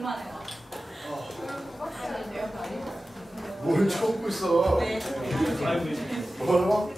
그만해요. 뭘 쳐먹고 있어? 네. 뭐라고?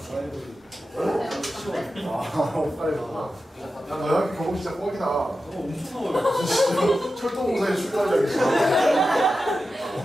아, 오빠이구나. 야, 너 여기 경험 진짜 뻑이다. 엄청 더워요. 진짜 철도공사에 출근하자겠어.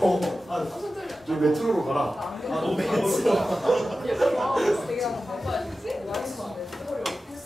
어, 아, 저 메트로로 가라. 아 너무 더워요.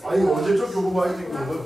아니, 언제적 교부 마이팅 있는 거야?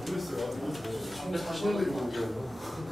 모르겠어요. 너무 더워요. 40년대 교부야.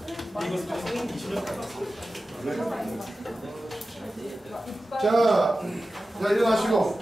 이거 진짜 생긴 20년 자, 자 일어나시고.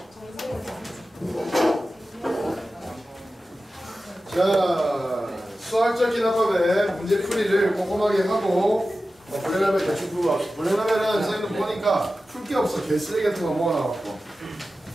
자, 수학적 기납법의 문제 풀이를 꼼꼼하게 하고 어, 블랙라벨 대충 합시다. 블랙라벨은 선생님 보니까 풀 게 없어. 개쓰레기 같은 거 모아놔갖고.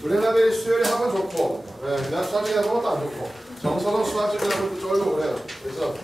블랙라벨이 수열이 하면 좋고 네, 그냥 수학적 기납법은 안 좋고 정서는 수학적 기납법도 쫄고 그래요. 그래서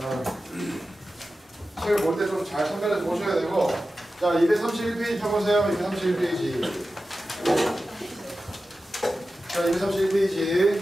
어, 책을 볼 때 좀 잘 선별해서 보셔야 되고 자 231페이지 펴보세요. 231페이지. 자 231페이지.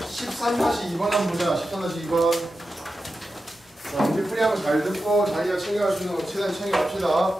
13-2번 한번 보자. 13-2번. 자 문제 풀이하면 잘 듣고 자기가 챙겨갈 수 있는 거 최대한 챙겨갑시다.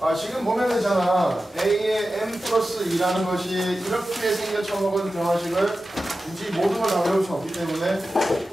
아 지금 보면 되잖아. A의 M 플러스 2라는 것이 이렇게 생겨 처먹은 정화식을 굳이 모든 걸 다 외울 수 없기 때문에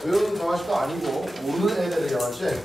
외우는 정화식도 아니고 모르는 애들이 맞지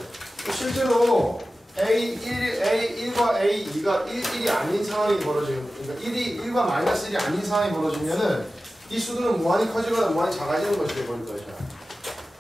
실제로 A1, A1과 A2가 1, 1이 아닌 상황이 벌어지면 그러니까 1이 1과 마이너스 1이 아닌 상황이 벌어지면은 이 수들은 무한히 커지거나 무한히 작아지는 것이 되버릴 것이야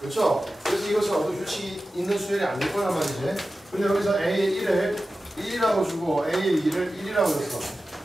그렇죠? 그래서 이것은 어떤 규칙이 있는 수열이 아닐 거란 말이지. 근데 여기서 A의 1을 1이라고 주고 A의 2를 1이라고 했어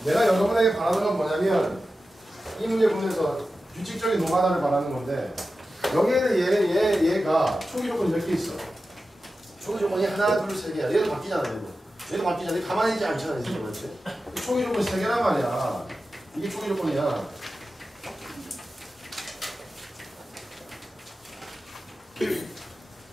내가 여러분에게 바라는 건 뭐냐면 이 문제 보면서 규칙적인 노가다를 바라는 건데 여기에는 얘, 얘, 얘가 초기 조건이 몇 개 있어? 초기 조건이 하나, 둘, 세 개야. 얘도 바뀌잖아 얘도. 얘도 바뀌잖아. 얘 가만히 있지 않잖아 이 지금? 이 초기 조건이 세 개란 말이야. 이게 초기 조건이야.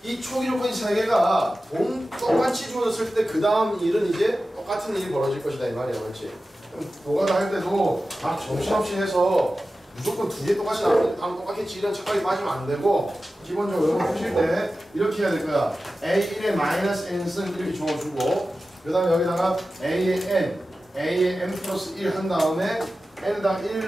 이 초기 조건이 세 개가 동, 똑같이 주어졌을 때 그 다음 일은 이제 똑같은 일이 벌어질 것이다 이 말이야? 그럼 노가다 할 때도 막 정신없이 해서 무조건 두 개 똑같이 나오면 다음 똑같겠지 이런 착각이 빠지면 안 되고 기본적으로 이거 푸실 때 이렇게 해야 될 거야 A1의 마이너스 n승 이렇게 적어주고 그 다음에 여기다가 A의 n A의 n 플러스 1 한 다음에 n당 1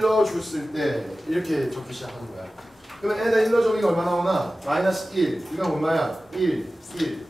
넣어줬을 때 이렇게 적기 시작하는 거야 그러면 n에다 1 넣어주면 얼마 나오나? 마이너스 1 이건 얼마야? 1 1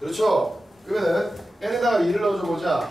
그렇죠? 그러면은 n에다가 2를 넣어줘 보자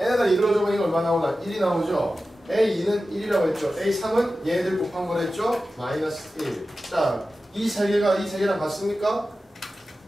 n에다 2를 넣어줘 보면 이거 얼마 나오나? 1이 나오죠? A2는 1이라고 했죠. A3은 얘들 곱한 거랬죠. 마이너스 1. 자, 이 세 개가 이 세 개랑 같습니까?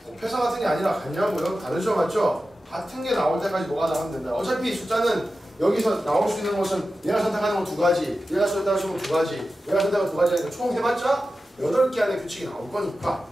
곱해서 같은 게 아니라 같냐고요? 다르죠, 맞죠? 같은 게 나올 때까지 뭐가 나오면 된다. 어차피 숫자는 여기서 나올 수 있는 것은 얘가 선택하는 건 두 가지, 얘가 선택하는 건두 가지, 얘가 선택하는 두 가지니까 총 해봤자 8개 안에 규칙이 나올 거니까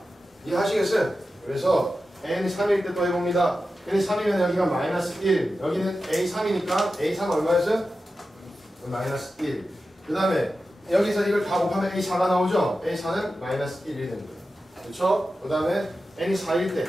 이해하시겠어요? 그래서 n 3일 때 또 해봅니다. n 3이면 여기가 마이너스 1, 여기는 a3이니까 a3 얼마였어요? 마이너스 1. 그 다음에 여기서 이걸 다 곱하면 A4가 나오죠? A4는 마이너스 1이 되는 거예요. 그렇죠? 그 다음에 N이 4일 때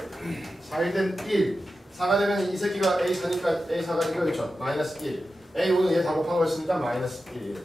4일 땐 1. 4가 되면 이 새끼가 A4니까 A4가 이거였죠? 마이너스 1. A5는 얘 다 곱한 거였으니까 마이너스 1이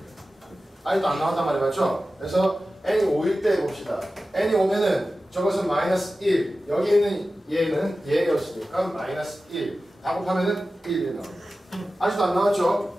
아직도 안 나왔단 말이에요. 맞죠? 그래서 N이 5일 때 해봅시다. N이 오면은 저것은 마이너스 1. 여기 있는 얘는 얘였으니까 마이너스 1. 다 곱하면은 1이 나옵니다. 아직도 안 나왔죠?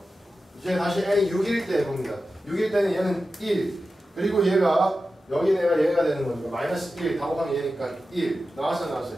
이제 다시 n 6일 때 해봅니다. 6일 때는 얘는 1 그리고 얘가 여기 내가 얘가 되는 거니까 마이너스 1 다 곱하면 얘니까 1 나왔어요 나왔어요?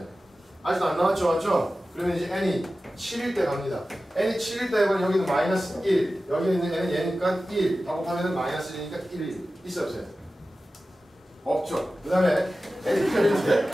아직도 안 나왔죠 맞죠? 그러면 이제 n이 7일 때 갑니다. N이 7일 때 해보면 여기는 마이너스 1 여기 있는 얘는 얘니까 1 다 곱하면 마이너스 1이니까 1이 있어요 없어요? 없죠. 그 다음에 n이 8일 때.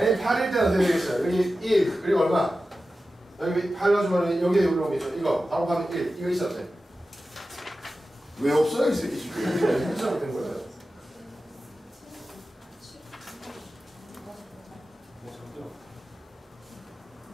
n이 8일 때는 어떻게 되겠어요? 여기 1 그리고 얼마? 여기 8 넣어주면 여기에 올라오겠죠. 이거 바로 가면 1. 이거 있었어요. 왜 없어요 이 새끼 지금? 이게 잘못된 거예요.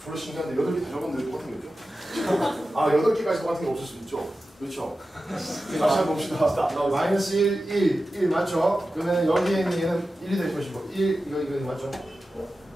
졸라 신기한데 8개 다 적었는데 똑같은 거죠? 아 8개까지 똑같은 게 없을 수 있죠. 그렇죠. 다시 한번 봅시다. 마이너스 1, 1, 1 맞죠? 그러면 여기에 있는 얘는 1이 될 것이고 1, 이거 이거 맞죠?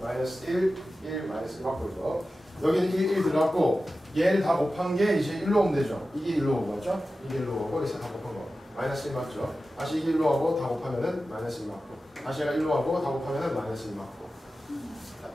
마이너스 1, 1, 마이너스 1 바꿔서 여기는 1, 1 들어갔고 얘를 다 곱한 게 이제 1로 오면 되죠. 이게 1로 오고 맞죠? 이게 1로 오고 그래서 다 곱한 거. 마이너스 1 맞죠? 다시 이게 1로 하고 다 곱하면은 마이너스 1 맞고 다시 얘가 1로 하고 다 곱하면은 마이너스 1 맞고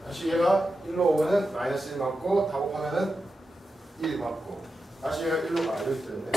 다시 얘가 1로 오면은 마이너스 1 맞고 다 곱하면은 1 맞고 다시 얘가 1로 가 여기 있는데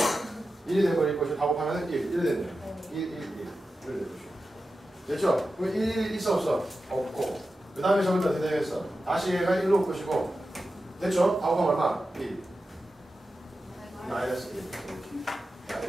1이 돼버릴 것이고 다 곱하면은 1 1 됐네요 1 1 1 1 되죠 됐죠? 그럼 1 1 있어 없어? 없고 그 다음에 저기다 어떻게 되겠어? 다시 얘가 1로 올 것이고 됐죠? 다 곱하면 얼마? 1 마이너스 1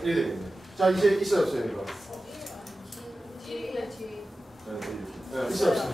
1이 되겠네 자 이제 있어요 없어요 이거? 네, 있어요 없어요?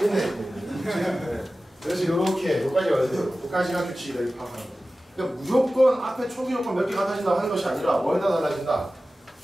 있네 있네 네. 그래서 이렇게 여기까지 와야 돼요 여기까지가 규칙이다 이 파악하는 거 그러니까 무조건 앞에 초기 조건 몇 개 같아진다 하는 것이 아니라 뭐에다 달라진다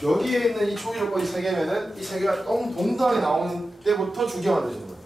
여기에 있는 이 초기 조건이 세 개면은 이 세 개가 동, 동등하게 나오는 때부터 주기가 되시는 거예요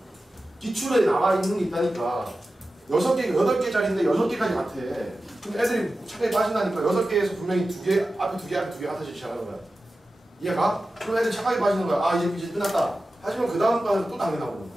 기출에 나와 있는 게 있다니까 여섯 개, 여덟 개짜리인데 여섯 개까지 같아. 그럼 애들이 차에 빠진다니까 여섯 개에서 분명히 두 개, 앞에 두 개, 앞에 두개 같아지기 시작하는 거야. 이해가? 그럼 애들 착하게 빠지는 거야. 아, 이제 이제 끝났다. 하지만 그 다음 과는 또 당겨 나오는 거야.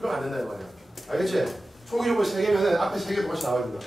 그럼 안 된다 이 말이야. 알겠지? 초기 요거 세 개면은 앞에 세 개 똑같이 나와야 된다.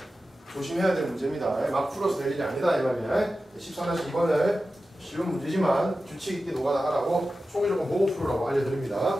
조심해야 될 문제입니다. 막 풀어서 될 일이 아니다 이 말이야. 14에서 2번을 쉬운 문제지만 규칙 있게 노가다 하라고 초기 조건 보고 풀으라고 알려드립니다.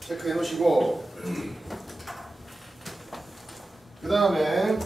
체크해 놓으시고 그 다음에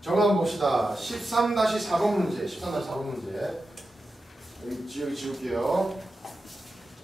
정답 한번 봅시다. 13-4번 문제. 13-4번 문제. 여기 지우기 지울게요.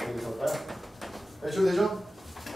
여기서 할까요? 네, 지우면 되죠?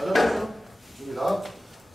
맞아? 줍니다.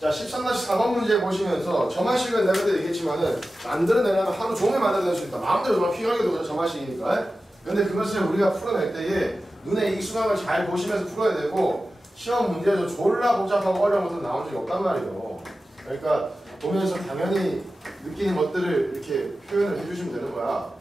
자, 13-4번 문제 보시면서 점화식은 내가 그때 얘기했지만은 만들어내려면 하루 종일 만들어낼 수 있다. 마음대로 정말 피하게도 점화식이니까. 근데 그것을 우리가 풀어낼 때에 눈에 익숙함을 잘 보시면서 풀어야 되고 시험 문제도 졸라 복잡하고 어려운 것은 나온 적이 없단 말이에요. 그러니까 보면서 당연히 느끼는 것들을 이렇게 표현을 해주시면 되는 거야.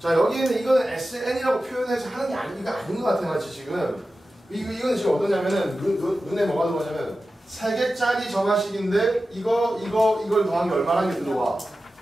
자 여기에는 이거는 SN이라고 표현해서 하는 게 아닌 게 아닌 것 같아 마치 지금. 이거 이거는 지금 어떠냐면은 눈, 눈, 눈에 뭐가 들어오냐면 세 개짜리 정화식인데 이거 이거 이걸 얼마나 게 들어와.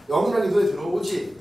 0이라는 게 눈에 들어오지.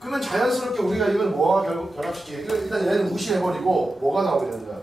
그러면 자연스럽게 우리가 이걸 뭐와 결국 결합시키게 이걸 일단 얘는 무시해버리고 뭐가 나오게 되는 거야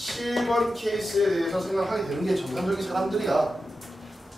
7번 케이스에 대해서 생각하게 되는 게 정상적인 사람들이야.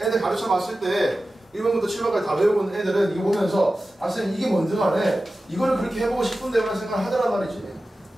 애들 가르쳐 봤을 때 1번부터 7번까지 다 외우고 있는 애들은 이거 보면서 아쌤 이게 뭔지 간에 이거를 그렇게 해보고 싶은데만 생각을 하더란 말이지.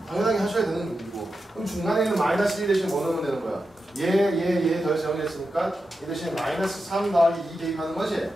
당연하게 하셔야 되는 거고 그럼 중간에 있는 마이너스 1 대신 뭐 넣으면 되는 거야? 얘, 얘, 얘 더해서 0이 됐으니까 이 대신 마이너스 3 더하기 2 대입하는 거지?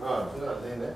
어, 중간 안 되겠네.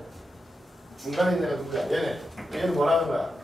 중간에 있는 애가 누구야? 얘네. 얘는 뭐라는 거야?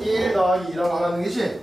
1 더하기 2라고 하는 것이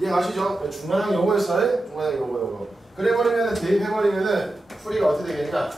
이해가시죠? 중간항 요거였어요? 중간항 요거 요거 그래버리면 대입해버리면은 풀이가 어떻게 되겠냐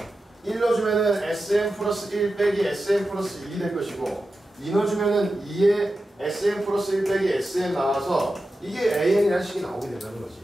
1 넣어주면은 sm 플러스 1 빼기 sm 플러스 2이 될 것이고 2 넣어주면은 2에 sm 플러스 1 빼기 sm 나와서 이게 an이라는 식이 나오게 된다는 거지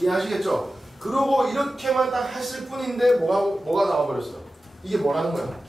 이해하시겠죠? 그러고 이렇게만 딱 했을 뿐인데 뭐가, 뭐가 나와버렸어 이게 뭐라는 거야?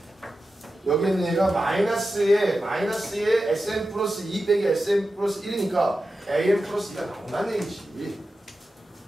여기 있는 얘가 마이너스에 마이너스에 sm 플러스 2 빼기 sm 플러스 1이니까 am 플러스 2가 나온다는 얘기지.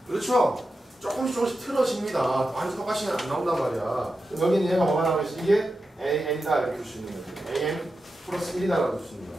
그렇죠? 조금씩 조금씩 틀어집니다. 완전 똑같이 안 나온단 말이야. 여기 있는 얘가 뭐가 나오겠어? 이게 am이다 이렇게 줄 수 있는 거지. am 플러스 1이다라고 줄 수 있는 거야.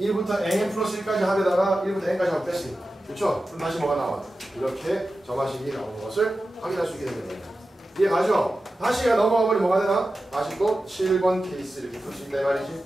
1부터 am 플러스 1까지 합에다가 1부터 n까지 합 뺐으니까. 그렇죠? 그럼 다시 뭐가 나와? 이렇게 점화식이 나오는 것을 확인할 수 있게 거예요. 이해 가죠? 다시 넘어가 버리면 뭐가 되나? 다시 또 7번 케이스 이렇게 풀 수 있다 이 말이지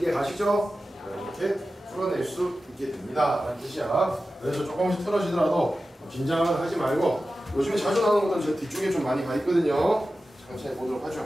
이해 가시죠? 이렇게 풀어낼 수 있게 됩니다 라는 뜻이야 그래서 조금씩 틀어지더라도 긴장은 하지 말고 요즘에 자주 나오는 것들은 저 뒤쪽에 좀 많이 가 있거든요 천천히 보도록 하죠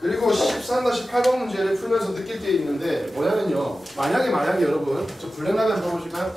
그리고 13-18번 문제를 풀면서 느낄 게 있는데 뭐냐면요 만약에 만약에 여러분 저 블랙라벨 풀어보실까요?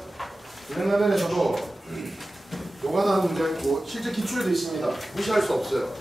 블랙라벨에서도 요가다 문제가 있고 실제 기출도 있습니다. 무시할 수 없어요.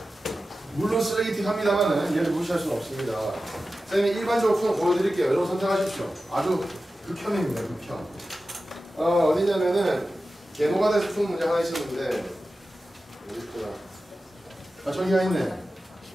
물론 쓰레기틱 합니다만은 얘를 무시할 수는 없습니다. 쌤이 일반적으로 풀어 보여드릴게요. 여러분 선택하십시오. 아주 극혐입니다. 극혐. 어, 어디냐면은 개노가다에서 푸는 문제 하나 있었는데 어디 있더라? 아 저기가 있네.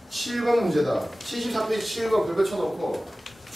7번 문제다. 74페이지 7번 글빼 쳐놓고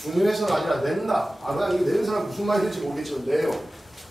중요해서가 아니라 낸다. 아 그냥 이거 내는 사람 무슨 말인지 모르겠지만 내요.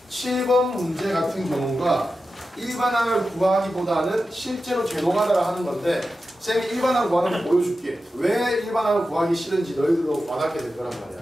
7번 문제 같은 경우가 일반항을 구하기보다는 실제로 제노가다라 하는 건데 쌤이 일반항 구하는 거 보여줄게 왜 일반항을 구하기 싫은지 너희들도 와닿게 될 거란 말이야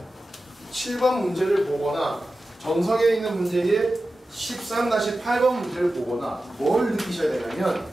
7번 문제를 보거나 정석에 있는 문제의 13-8번 문제를 보거나 뭘 느끼셔야 되냐면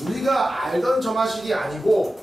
우리가 알던 점화식이 아니고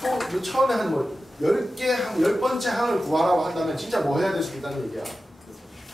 초, 그 처음에 한뭐 10개, 한 10번째 항을 구하라고 한다면 진짜 뭐 해야 될 수도 있다는 얘기야.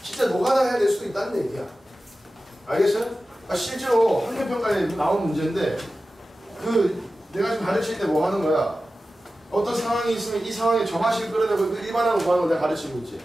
진짜 노가다 해야 될 수도 있다는 얘기야. 알겠어요? 아, 실제로 학력평가에 나온 문제인데 그 내가 지금 가르칠 때뭐 하는 거야? 어떤 상황이 있으면 이 상황에 점화식 끌어내고 그 일반항을 구하는 걸 내가 가르치고 있지.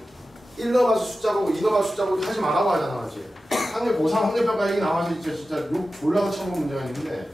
1 넣어봐서 숫자 보고 2 넣어봐서 숫자 보고 하지 말라고 하잖아, 맞지? 학력 고3 학력평가 얘기 나와서 진짜 진짜 욕 올라가 처음 본 문제가 있는데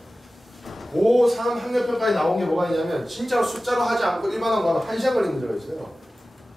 고3 학력평가에 나온 게 뭐가 있냐면 진짜로 숫자로 하지 않고 일반항 구하면 1시간 걸리는 문제가 있어요.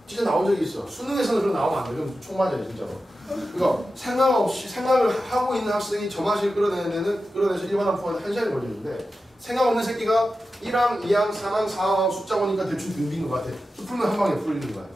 진짜 나온 적이 있어. 수능에서는 그럼 나오면 안 돼. 그럼 총 맞아요, 진짜로. 그러니까 생각 없이 생각을 하고 있는 학생이 점화식을 끌어내는 끌어내서 일반항 풀어는 1시간이 걸리는데 생각 없는 새끼가 1항, 2항, 3항, 4항 숫자 보니까 대충 등비인 것 같아. 풀면 한 방에 풀리는 거야.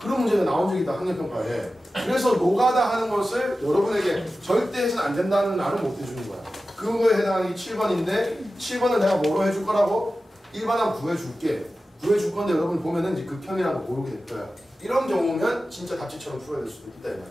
그런 문제가 나온 적이 있다 학력평가에. 그래서 노가다 하는 것을 여러분에게 절대 해서는 안 된다는 말을 못 해주는 거야. 그거에 해당하는 게 7번인데 7번은 내가 뭐로 해줄 거라고? 일반항 구해줄게. 구해줄 건데 여러분 보면은 이제 극혐이라는 거 모르게 될 거야. 이런 경우면 진짜 답지처럼 풀어야 될 수도 있다 이 말이야.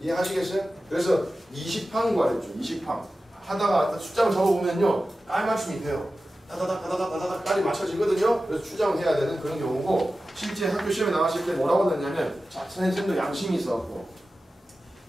이해하시겠어요? 그래서 20항 구하랬죠. 20항. 하다가 숫자를 적어보면요. 깔맞춤이 돼요. 다다닥 다다닥 다다닥 깔이 맞춰지거든요. 그래서 추정을 해야 되는 그런 경우고 실제 학교 시험에 나왔을 때 뭐라고 했냐면 자, 선생님도 양심이 있었고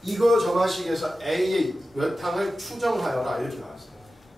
이거 점화식에서 A의 몇 항을 추정하여라 이렇게 나왔어요.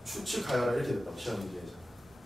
추측하여라 이렇게 됐다고 시험 문제에서.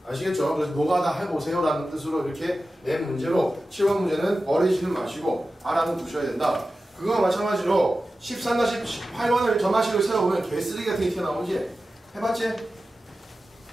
아시겠죠? 그래서 노가다 해보세요라는 뜻으로 이렇게 낸 문제로 7번 문제는 버리지는 마시고 알아는 두셔야 된다. 그거와 마찬가지로 13-18번을 점화식을 세워보면 개쓰레기 같은 게 튀어나오지? 해봤지?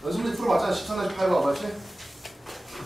연습문제 풀어봤잖아 13-18번 맞지?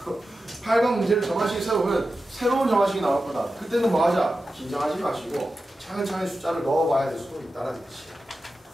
8번 문제를 점화식 세워보면 새로운 점화식이 나올 거다. 그때는 뭐 하자? 긴장하지 마시고 차근차근 숫자를 넣어봐야 될 수도 있다는 뜻이야.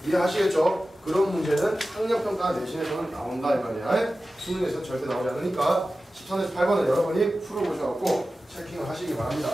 이해하시겠죠? 그런 문제는 학력평가 내신에서는 나온다 이 말이야. 수능에서 절대 나오지 않으니까 13에서 8번을 여러분이 풀어보셔갖고 체킹을 하시기 바랍니다.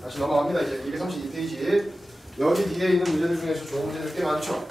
다시 넘어갑니다. 이제 232페이지 여기 뒤에 있는 문제들 중에서 좋은 문제들 꽤 많죠.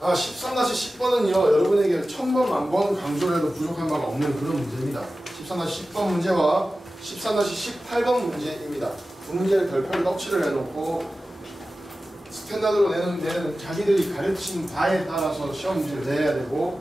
아 13-10번은요 여러분에게 천번 만번 강조를 해도 부족한 바가 없는 그런 문제입니다. 13-10번 문제와 13-18번 문제입니다. 두 문제를 별표를 떡칠을 해놓고 스탠다드로 내는 데는 자기들이 가르친 바에 따라서 시험 문제를 내야 되고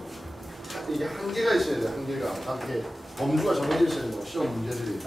이게 한계가 있어야 돼 한계가. 한계 범주가 정해져 있어야 되고 시험 문제들이.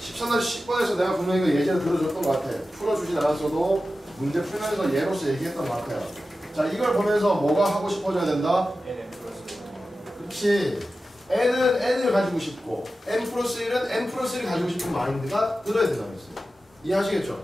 13-10번에서 내가 분명히 그 예제를 들어줬던 것 같아. 풀어주진 않았어도 문제 풀면서 예로서 얘기했던 것 같아요. 자 이걸 보면서 뭐가 하고 싶어져야 된다? 그렇지 n은 n을 가지고 싶고 n 플러스 1은 n 플러스 1을 가지고 싶은 마인드가 들어야 된다고 했어요. 이해하시겠죠?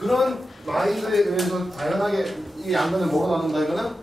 그런 마인드에 의해서 다양하게 이 뭐로 나눈다 이거는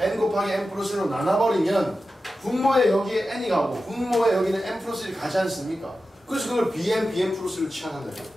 n 곱하기 n 플러스 1로 나눠버리면 분모에 여기에 n이 가고 분모에 여기는 n 플러스 1이 가지 않습니까? 그래서 그걸 bn, bn 플러스를 취하는 거예요.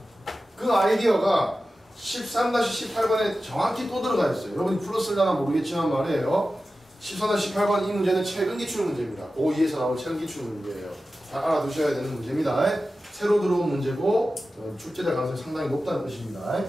그 아이디어가 13-18번에 정확히 또 들어가 있어요. 여러분이 플러스려나 모르겠지만 말이에요. 13-18번 이 문제는 최근 기출 문제입니다. 고2에서 나온 최근 기출 문제예요. 잘 알아두셔야 되는 문제입니다. 새로 들어온 문제고 어, 출제될 가능성이 상당히 높다는 뜻입니다.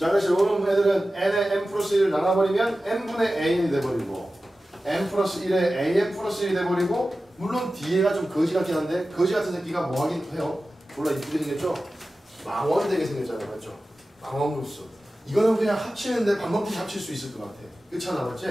자 그래서 이런 애들은 n에 n 플러스 1을 나눠버리면 n분의 an이 돼버리고 n 플러스 1에 an 플러스 1이 돼버리고 물론 뒤에가 좀 거지 같긴 한데 거지 같은 새끼가 뭐 하긴 해요? 졸라 이쁘게 생겼죠? 망원 되게 생겼잖아요 맞죠? 망원 루스 이거는 그냥 합치는데 밥 먹듯이 합칠 수 있을 것 같아 그렇잖아 맞지?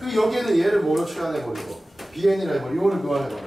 그 여기에는 얘를 뭐로 취환해버리고 bn이라 해버리고 이거를 교환해버려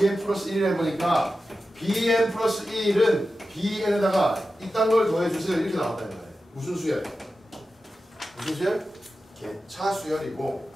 bn 플러스 1을 해보니까 bn 플러스 1은 bn에다가 이딴 걸 더해주세요 이렇게 나왔다 무슨 수열? 무슨 수열? 개차 수열이고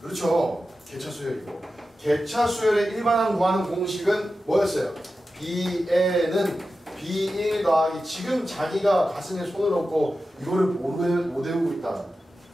그렇죠 개차 수열이고 개차 수열의 일반항 구하는 공식은 뭐였어요? bn은 b1 더하기 지금 자기가 가슴에 손을 얹고 이거를 못, 외우고 있다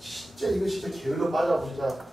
진짜 이거 진짜 게을러 진짜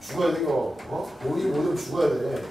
죽어야 돼 이거 어? 우리 모두 죽어야 돼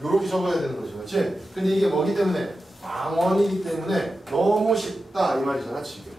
요렇게 적어야 되는 거지 맞지? 근데 이게 뭐기 때문에 망원이기 때문에 너무 쉽다 이 말이잖아 지금.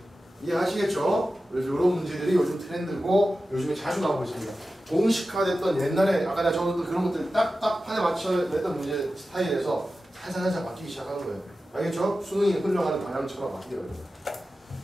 이해하시겠죠? 그래서 이런 문제들이 요즘 트렌드고 요즘에 자주 나오고 있습니다. 공식화됐던 옛날에 아까 내가 적었던 그런 것들 딱딱 판에 맞춰 냈던 문제 스타일에서 살살살살 바뀌기 시작하는 거예요. 알겠죠? 수능이 흘러가는 방향처럼 바뀌어요.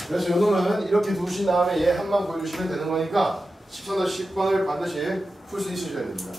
그래서 요 놈은 이렇게 두신 다음에 얘 한만 보여주시면 되는 거니까 13번 10번을 반드시 풀 수 있으셔야 됩니다.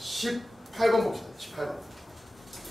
18번 봅시다. 18번.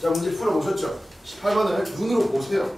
자 문제 풀어보셨죠? 18번을 눈으로 보세요.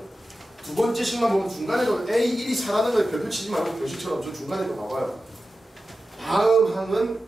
두 번째 식만 보면 중간에도 A1이 4라는 걸 별표 치지 말고 교식처럼 저 중간에 도 봐봐요. 다음 항은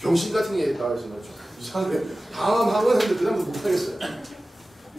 병신 같은 게 나와있어 좀 이상하게 다음 항은 했는데 그 다음부터 못하겠어요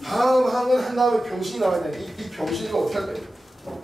다음 항은 한 다음에 병신이 나와있네 이, 이 병신이가 어떻게 할까 이거?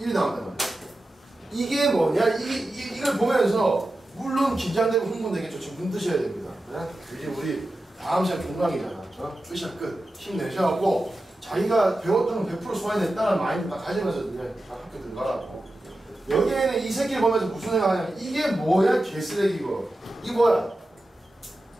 일이 나온단 말이야 이게 뭐냐 이, 이, 이걸 보면서 물론 긴장되고 흥분되겠죠. 지금 눈 뜨셔야 됩니다. 네? 그게 우리 다음 시간 종강이잖아 저 끝이야 끝. 힘내셔갖고 자기가 배웠던 건 100% 소화해냈다는 마인드 딱 가지면서 그냥 다 학교 들어가라고. 여기에는 이 새끼를 보면서 무슨 생각하냐면 이게 뭐야 개쓰레기 이거. 이게 뭐야.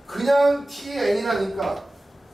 그냥 TN이라니까.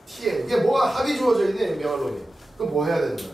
TN 이게 뭐가 합이 주어져 있네 명언론이. 그럼 뭐 해야 되는 거야?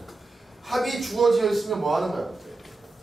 합이 주어져 있으면 뭐 하는 거야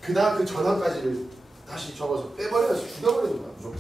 그 다음 그 전환까지를 다시 적어서 빼버려서 죽여버리는 거야 무조건.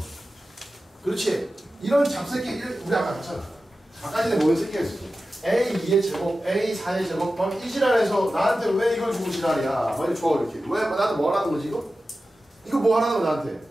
그렇지? 이런 잡새끼 일- 우리 아까 봤잖아. 아까 전에 모인 새끼가 있었지 A 2의 제곱, A 4의 제곱 막 이 지랄해서 나한테 왜 이걸 주고 지랄이야? 뭐 이렇게 줘 이렇게. 왜 나한테 뭐 하라는 거지 이거? 이거 뭐 하라는 거야 나한테?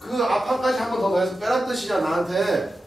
그 앞판까지 한 번 더 더해서 빼란 뜻이잖아 나한테.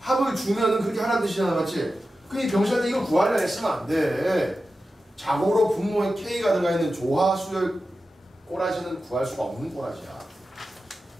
합을 주면은 그렇게 하라는 뜻이잖아 맞지? 그이 병신한테 이거 구하려 했으면 안 돼. 자고로 분모에 K가 들어가 있는 조화 수열 꼬라지는 구할 수가 없는 꼬라지야.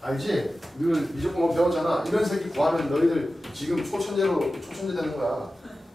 알지? 늘 미적분 뭐 배웠잖아. 이런 새끼 구하면 너희들 지금 초천재로 초천재 되는 거야.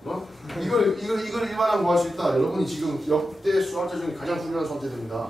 어? 이걸 이걸 이걸 일반항 구할 수 있다. 여러분이 지금 역대 수학자 중에 가장 훌륭한 수학자들입니다.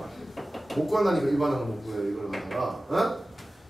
못 구한다니까 일반항을 못 구해요 이걸 갖다가. 어?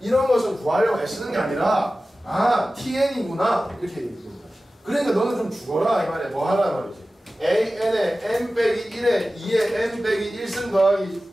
이런 것은 구하려고 애쓰는 게 아니라 아 TN이구나. 이렇게 얘기합니다. 그러니까 너는 좀 죽어라 이 말이야. 뭐 하라 말이지. AN에 n 빼기 1에 2에 n 빼기 1승 더하기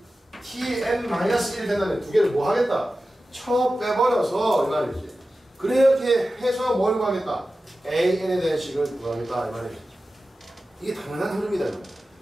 tn 마이너스 1이 된다면 두 개를 뭐 하겠다? 쳐 빼버려서 이 말이지. 그렇게 해서 뭘 구하겠다? AN에 대한 식을 구하겠다 이 말이지. 이게 당연한 흐름이다.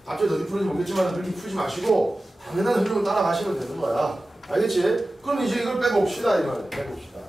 갑자기 너희 풀는지 모르겠지만 그렇게 풀지 마시고 당연한 흐름을 따라가시면 되는 거야. 알겠지? 그럼 이제 이걸 빼봅시다 이 말이야 빼봅시다.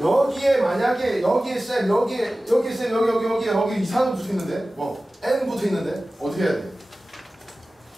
여기에 만약에 여기에 쌤 여기에 여기에 쌤 여기 여기 여기 여기 이상은 붙어 있는데? 뭐 n 붙어 있는데? 어떻게 해야 돼?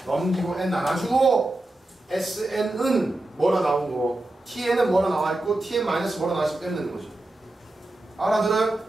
넘기고 n 나눠주고 sn은 뭐라 나온 거 tn은 뭐라 나와 있고 tn 마이너스 뭐라 나와 있어 빼는 거지 알아들어요?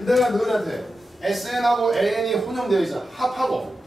내가 너희한테 sn하고 an이 혼용되어 있어. 합하고.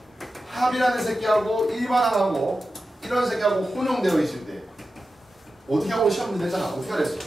합이라는 새끼하고 일반항하고 이런 새끼하고 혼용되어 있을 때 어떻게 하고 시험 문제 냈잖아. 어떻게 하랬어?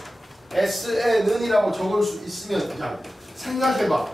Sn은이라고 적을 수 있으면 그냥 생각해봐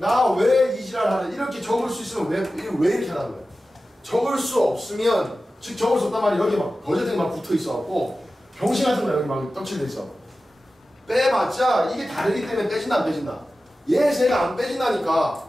나 왜 이지랄 하는 이렇게 적을 수 있으면 왜, 왜 이렇게 하는 거야? 적을 수 없으면 즉 적을 수 없단 말이야 여기 막 거제등이 막 붙어 있어갖고 병신 같은 거 여기 막 떡칠돼 있어. 빼봤자 이게 다르기 때문에 빼진다 안 빼진다? 얘 세가 안 빼진다니까.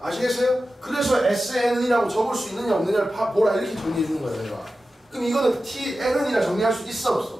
아시겠어요? 그래서 SN이라고 적을 수 있느냐 없느냐를 파, 보라 이렇게 정리해 주는 거예요 내가. 그럼 이거는 TN이라 정리할 수 있어 없어?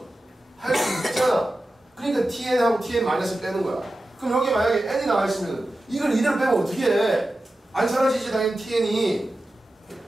할 수 있잖아. 그러니까 TN하고 TN 마이너스 빼는 거야. 그럼 여기 만약에 N이 나와 있으면 이걸 이대로 빼면 어떻게 해? 안 사라지지 당연히 TN이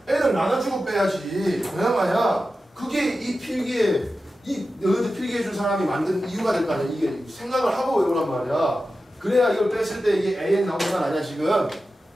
N을 나눠주고 빼야지 그야마야 그게 이 필기에 이 너희들 필기해 준 사람이 만든 이유가 될 거 아니야 이게 생각을 하고 외우란 말이야 그래야 이걸 뺐을 때 이게 AN 나오는 건 아니야 지금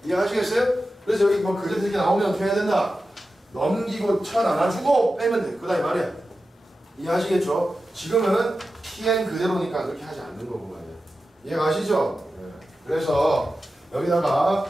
이해하시겠어요? 그래서 여기 뭐 그저 이렇게 나오면 어떻게 해야 된다? 넘기고 쳐 나눠주고 빼면 돼 그다 이 말이야 이해하시겠죠? 지금은 TN 그대로니까 그렇게 하지 않는 거고 말이야 이해 가시죠? 네. 그래서 여기다가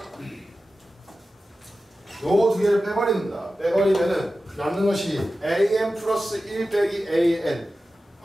요 두 개를 빼버린다. 빼버리면은 남는 것이 an 플러스 1 빼기 an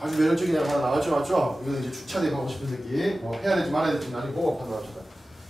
아주 매력적인 양 하나 나왔죠 맞죠? 이거는 이제 주차대 가고 싶은 새끼 뭐 해야 될지 말아야 될지 나중에 보고 판단합시다.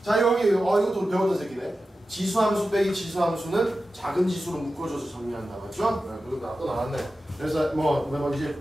자 여기 어 이것도 배웠던 새끼네. 지수함수 빼기 지수함수는 작은 지수로 묶어줘서 정리한다 맞죠? 네, 그리고 또 나왔네. 그래서 뭐, 뭐 이제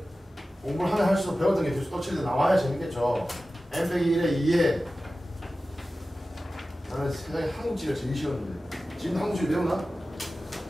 공부를 하면 할수록 배웠던 게 계속 떠칠 때 나와야 재밌겠죠. n 빼기 1에 2에 나는 세상에 한국지가 제일 싫었는데. 지금 한국지 배우나?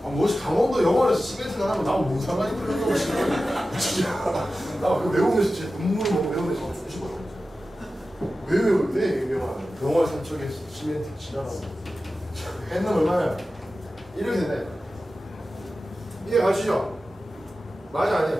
아, 뭐지 강원도 영어를 시멘트 나가면 나하고 뭔 상관이 그런다고 진짜. 나 그거 외우면서 진짜. 눈물 먹고 외우면서 죽고 싶어. 왜 외워 왜 유명한 영어 삼척에서 시멘트 지나가고. 했는 얼마야 이렇게 되네 이해 가시죠? 맞아 아니야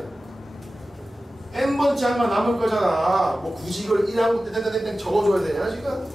n번째 한번 남을 거잖아. 뭐 굳이 이걸 1항 땡땡땡땡 적어줘야 되냐 지금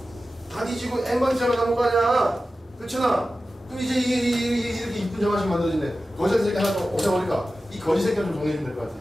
다 뒤지고 n번째 한번 남을 거 아니야 그렇잖아 그럼 이제 이게 이렇게 이쁜 정화식 만들어지네 거짓 새끼 하나 더 없애버릴까 이 거짓 새끼 좀 정리해주면 될 것 같아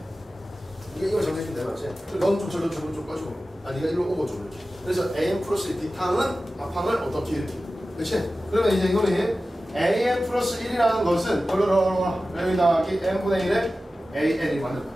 이게 이거 정리해주면 돼 맞지? 넌좀 저런 저런 좀 꺼주고 아 네가 일로 오고 좀 그래서 n 플러스 뒷항은 앞항을 어떻게 이렇게 그렇지? 그러면 이제 이거는 an 플러스 1이라는 것은 얼얼얼 여기 나가기 n분의 1에 an이 만든다.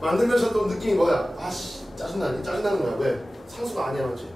만들면서 또 느낀 거야. 아씨 짜증나니 짜증나는 거야. 왜? 상수가 아니야 맞지?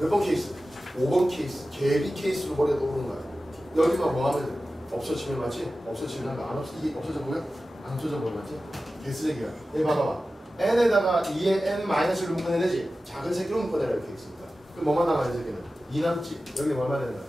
몇 번 케이스? 5번 케이스. 개비 케이스로 머리가 떠오르는 거야. 여기만 뭐 하면 돼? 없어지면 맞지? 없어지면 안 없어 이게 없어져 보여? 안 없어져 보여 맞지? 개쓰레기야. 여기 봐봐봐. n에다가 2의 n 마이너스를 묶어내야 되지. 작은 새끼로 묶어내라 이렇게 있습니다. 그럼 뭐만 남아야 이 새끼는? 2 남지. 여기 얼마 되는 거야?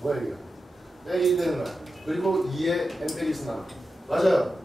뭐야 이게? 빼기 되는 거야. 그리고 2의 n 빼기 1 남아. 맞아요.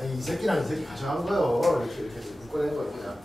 아니 이 새끼랑 이 새끼 가져간 거요. 이렇게 이렇게 묶어낸 거예요 그냥.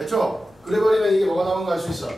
됐죠? 그래버리면 이게 뭐가 나오는 거 알 수 있어.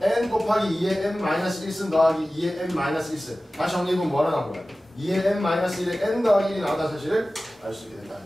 n 곱하기 2의 n 마이너스 1승 더하기 2의 n 마이너스 1승. 다시 정리해보면 뭐가 나온 거야? 2의 n 마이너스 1의 n 더하기 1이 나왔다는 사실을 알 수 있게 된다.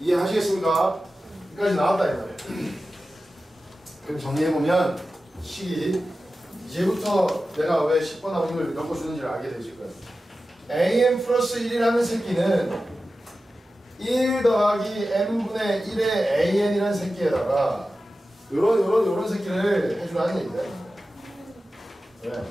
이해하시겠습니까? 여기까지 나왔다 이 말이에요. 그럼 정리해보면 식이 이제부터 내가 왜 10번 나오는 걸 엮어주는지를 알게 되실 거예요. an 플러스 1이라는 새끼는 1 더하기 n분의 1의 an이라는 새끼에다가 요런 요런 요런 새끼를 해주라는 얘기야. 왜?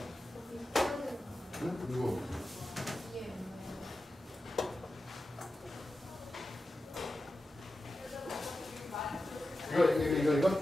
응? 누구? 이거 이거 이거 이거?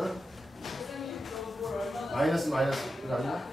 응? 마이너스 마이너스 이거 아니야?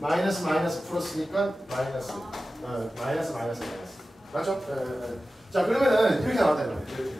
마이너스 마이너스 플러스니까 마이너스 어, 마이너스 마이너스 마이너스 맞죠? 예, 예, 예. 자 그러면은 이렇게 나왔다 이렇게 이렇게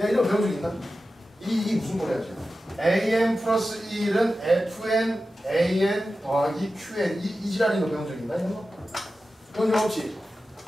야 이런 배운 적 있나? 이, 이게 무슨 거야 지금 an 플러스 1은 fn an 더하기 qn 이, 이 지랄이 너 배운 적 있나 이런 거? 배운 적 없지?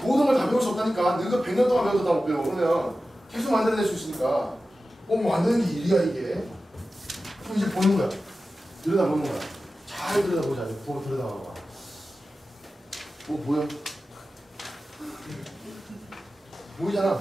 모든 걸 다 배울 수 없다니까 너가 100년 동안 배워도 다 못 배워 그러면 계속 만들어낼 수 있으니까 어, 뭐 만드는 게 일이야 이게 그럼 이제 보는 거야 들여다보는 거야 잘 들여다보자 보고 들여다봐봐 뭐 보여? 보이잖아.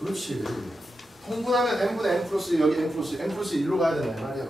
그렇지. 통분하면 n분의 n 플러스 여기 n 플러스 n 플러스 1로 가야 된다 이 말이야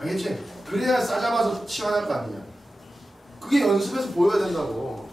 알겠지? 그래야 싸잡아서 치환할 거 아니냐 그게 연습에서 보여야 된다고.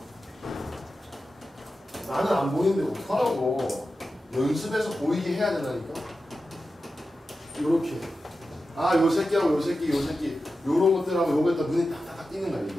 나는 안 보이는데 어떡하라고. 연습에서 보이게 해야 된다니까. 요렇게. 아 요 새끼하고 요 새끼 요 새끼. 요런 것들하고 요거에다 눈이 딱딱딱 띄는 거야 이게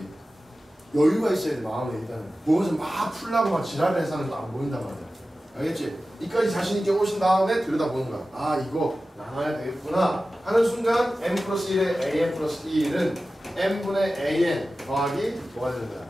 여유가 있어야 돼 마음에 일단은. 보면서 막 풀라고 막 지랄을 해서는 또 안 보인단 말이야. 알겠지? 이까지 자신 있게 오신 다음에 들여다보는 거야. 아 이거 나눠야 되겠구나 하는 순간 n 플러스 1의 an 플러스 2는 n분의 an 더하기 뭐가 되는 거야?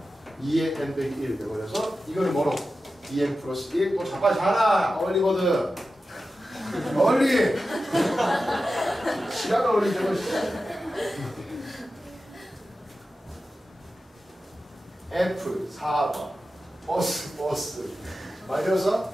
2의 n 빼기 1 돼버려서 이거를 뭐로? 2n 플러스 1또 잡아 자라 얼리거든. 얼리! 시간 얼리 저 F 4번 버스 버스. 말려서?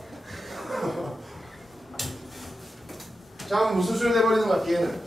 자 그럼 무슨 수를 내버리는 거야 뒤에는?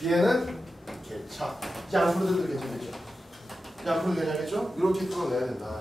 뒤에는 개차. 이제 앞으로도 괜찮겠죠? 이제 앞으로도 괜찮겠죠? 이렇게 풀어내야 된다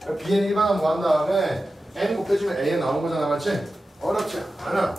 그러니까 bn 일반항 구한 다음에 n 곱해주면 a에 나온 거잖아 맞지? 어렵지 않아.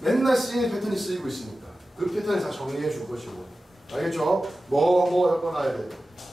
맨날 쓰이는 패턴이 쓰이고 있으니까. 그 패턴을 다 정리해 줄 것이고. 알겠죠? 뭐뭐 엮어놔야 돼.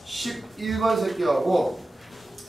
11번 새끼하고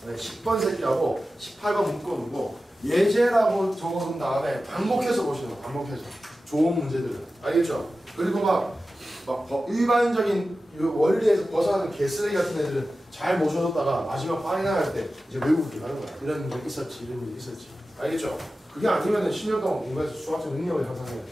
네, 10번 새끼하고 18번 묶어두고 예제라고 적어둔 다음에 반복해서 보시는 거 반복해서. 좋은 문제들을. 알겠죠? 그리고 막, 막 버- 일반적인 요 원리에서 벗어나는 개쓰레기 같은 애들은 잘 모셔뒀다가 마지막 파이널 할 때 이제 외우기 하는 거야. 이런 문제 있었지 이런 문제 있었지. 알겠죠? 그게 아니면은 10년 동안 공부해서 수학적 능력을 향상해야 돼.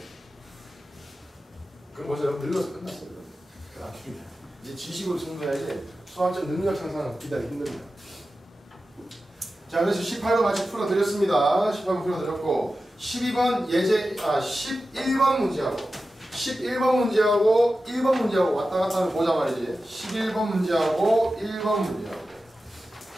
그럼 벌써 늙어서 끝났어요. 나중에 이제 지식으로 승부해야지 수학적 능력 향상은 기다리기 힘듭니다 자 그래서 18번 같이 풀어드렸습니다. 18번 풀어드렸고 12번 예제 아 11번 문제하고 11번 문제하고 1번 문제하고 왔다 갔다 하면 보자 말이지. 11번 문제하고 1번 문제하고.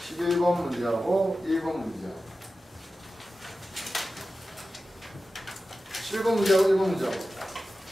11번 문제하고 1번 문제하고. 11번 문제하고 1번 문제하고.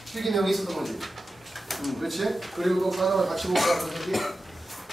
필기 내용이 있었던 거지. 음, 그렇지? 그리고 또 사람을 같이 볼까 선생님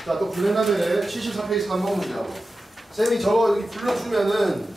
자또 블랙라벨의 74페이지 3번 문제하고 쌤이 저거 이렇게 불러주면은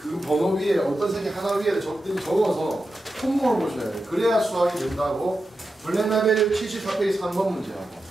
그 번호 위에 어떤 색이 하나 위에 적든지 적어서 콤보를 보셔야 돼요. 그래야 수학이 된다고 블랙라벨 74페이지 3번 문제하고.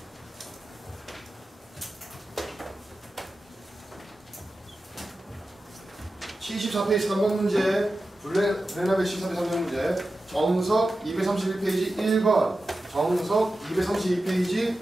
(74페이지 3번 문제) 블랙, 블랙라벨 74페이지 3번 문제. 정석 231페이지 1번, 정석 232페이지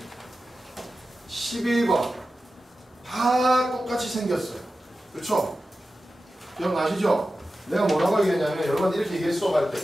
11번 다 똑같이 생겼어요. 그렇죠? 기억나시죠? 내가 뭐라고 얘기했냐면 여러분 이렇게 얘기해 수업할 때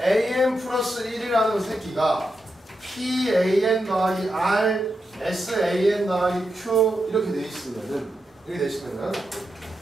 an 플러스 1이라는 새끼가 p an y r s a n y q 이렇게 돼 있으면은 이렇게 돼 있으면은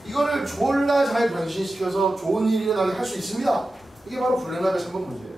이거를 졸라 잘 변신시켜서 좋은 일이 일어나게 할 수 있습니다. 이게 바로 블랙라벨 3번 문제예요.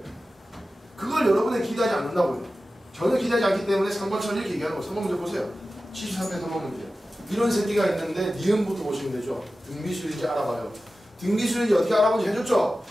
그걸 여러분이 기대하지 않는다고요. 전혀 기대하지 않기 때문에 3번처럼 이렇게 얘기하는 거 3번 문제 보세요. 73회 3번 문제. 이런 새끼가 있는데 니은부터 보시면 되죠. 등비수인지 알아봐요. 등비수인지 어떻게 알아보는지 해줬죠?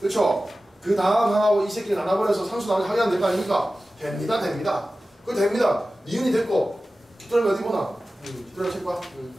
그렇죠? 그 다음 하나하고 이 새끼를 나눠버려서 상수 나머지 확인하면 될 거 아닙니까? 됩니다, 됩니다. 그거 됩니다. 니은이 됐고, 깃털면 어디 보나? 음, 깃털 책 봐. 음.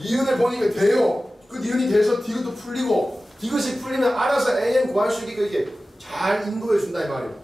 니은을 보니까 돼요. 그 니은이 돼서 디귿도 풀리고, 디귿이 풀리면 알아서 an 구할 수 있게 이렇게 잘 인도해 준다 이 말이에요.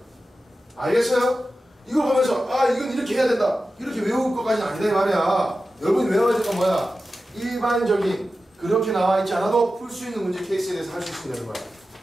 알겠어요? 이거 보면서 아 이건 이렇게 해야 된다. 이렇게 외울 것까지는 아니다 이 말이야. 여러분이 외워야 될 건 뭐야? 일반적인 그렇게 나와 있지 않아도 풀 수 있는 문제 케이스에 대해서 할수 되는 거야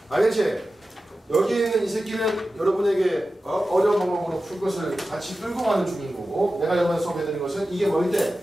알겠지? 여기 있는 이 새끼는 여러분에게 어, 어려운 방법으로 풀 것을 같이 끌고 가는 중인 거고 내가 이번에 수업해드린 것은 이게 뭐일 때?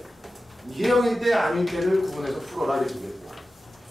이게 0일 때 아닐 때를 구분해서 풀어라 이렇게 얘기했고.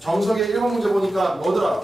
정석의 1번 문제 보니까 뭐더라?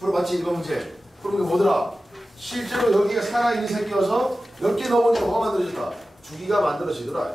풀어봤지 1번 문제? 풀은 게 뭐더라? 실제로 여기가 살아있는 새끼여서 몇 개 넣으니까 뭐가 만들어진다? 주기가 만들어지더라.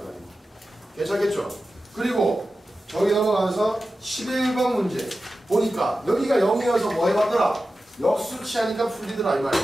괜찮겠죠? 그리고 저기 넘어가서 11번 문제 보니까 여기가 0이어서 뭐 해봤더라? 역수치하니까 풀리더라 이 말이야.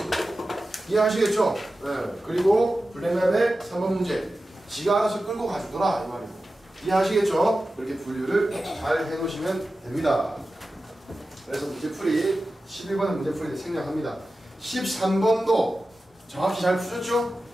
이해하시겠죠? 네. 그리고 블랙맵의 3번 문제 지가 알아서 끌고 가주더라 이 말이야. 이해하시겠죠? 그렇게 분류를 잘 해놓으시면 됩니다. 그래서 문제풀이 11번은 문제풀이 생략합니다. 13번도 정확히 잘 푸셨죠?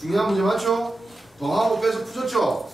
중요한 문제 맞죠? 더하고 빼서 푸셨죠?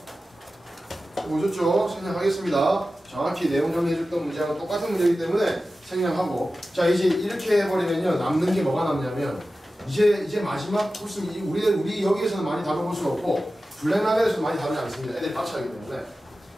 보셨죠? 생략하겠습니다. 정확히 내용 정리해줬던 문제하고 똑같은 문제이기 때문에 생략하고 자 이제 이렇게 해버리면요 남는 게 뭐가 남냐면 이제 이제 마지막 코스 우리 우리 여기에서는 많이 다뤄볼 수가 없고 블랙라벨에서 많이 다루지 않습니다. 애들이 빡쳐하기 때문에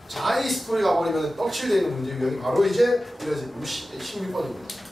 자이 스토리 가 버리면 떡칠되어 있는 문제 유형이 바로 이제 이래서 16번입니다.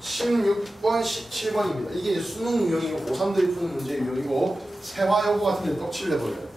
16번, 17번입니다. 이게 수능 유형이고 고3들이 푸는 문제 유형이고 세화여고 같은 데 떡칠을 해버려요.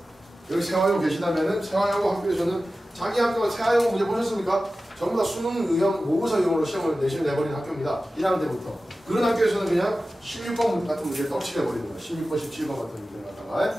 여기 세화여고 계시다면은 세화여고 학교에서는 자기 학교가 세화여고 문제 보셨습니까? 전부 다 수능 유형, 모의고사 유형으로 시험을 내실 내버리는 학교입니다. 1학년 때부터. 그런 학교에서는 그냥 16번 같은 문제를 떡칠해버리는 거예요. 16번, 17번 같은 문제를 갖다가.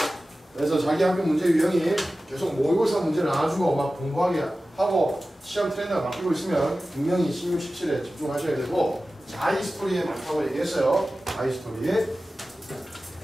그래서 자기 학교 문제 유형이 계속 모의고사 문제를 안 주고 막 공부하게 하고 시험 트렌드가 바뀌고 있으면 분명히 16, 17에 집중하셔야 되고 자이 스토리에 많다고 얘기했어요. 자이 스토리에.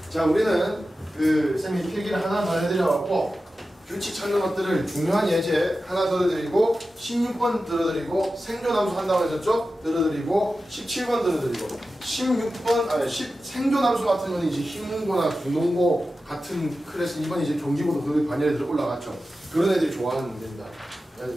자, 우리는 그 쌤이 필기를 하나 더 해드려갖고 규칙 찾는 것들을 중요한 예제 하나 더 드리고 16번 들어드리고 생존함수 한다고 했었죠? 들어드리고 17번 들어드리고 16번 아니 10 생존함수 같은 건 이제 힘문고나 중농고 같은 클래스 이번 이제 경기고도 그 반열에 들어 올라갔죠. 그런 애들이 좋아하는 문제입니다.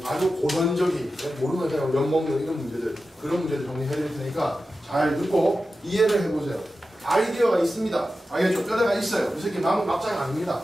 아주 고전적인 모르는 그냥 엿 먹는 이런 문제들 그런 문제들 정리해드릴 테니까 잘 듣고 이해를 해보세요. 아이디어가 있습니다. 알겠죠? 뼈대가 있어요. 이 새끼 남 막장 아닙니다.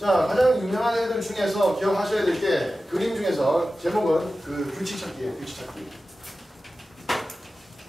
자 가장 유명한 애들 중에서 기억하셔야 될 게 그림 중에서 제목은 그 규칙 찾기예요. 규칙 찾기.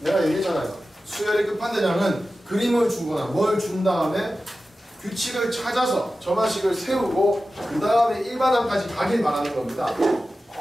내가 얘기했잖아요. 수열의 끝판대장은 그림을 주거나 뭘 준 다음에 규칙을 찾아서 점화식을 세우고 그 다음에 일반함까지 가길 바라는 겁니다.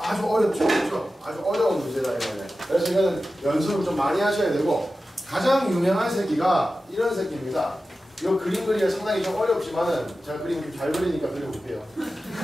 아주 어렵죠, 그렇죠? 아주 어려운 문제다 이거는. 그래서 이거는 연습을 좀 많이 하셔야 되고 가장 유명한 새끼가 이런 새끼입니다. 이 그림 그리기가 상당히 좀 어렵지만은 제가 그림 좀잘 그리니까 그려볼게요.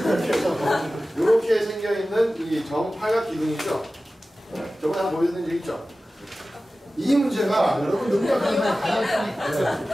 이렇게 해서 이렇게 생겨 있는 이 정팔각 기둥이죠. 저번에 한번 보여드린 적 있죠. 이 문제가 여러분 능력하는 가장 큰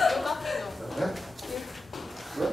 네? 네?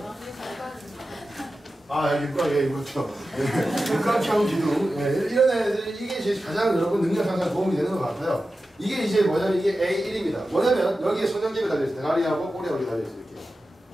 아, 육각, 예, 이거죠. 예, 육각형 기둥. 예, 이런 애들, 이게 가장 여러분 능력 향상 도움이 되는 것 같아요. 이게 이제 뭐냐면 이게 A1입니다. 뭐냐면 여기에 성형집이 달려있어요. 대가리하고 꼬리 여기 달려있어요. 이렇게.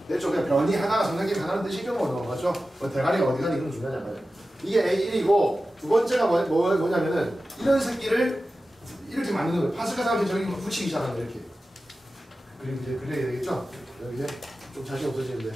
대충 그냥 변이 하나가 성형집이 하나는 뜻이죠. 뭐, 맞죠? 뭐 대가리가 어디 가니 거 중요하지 않아요. 이게 A1이고 두 번째가 뭐, 뭐, 뭐냐면은 이런 새끼를 이렇게 만드는 거예요. 파스칼 사람이 저기 거예요. 이렇게. 그림 이제 그려야 되겠죠? 여기에 좀 자신 없어지는데.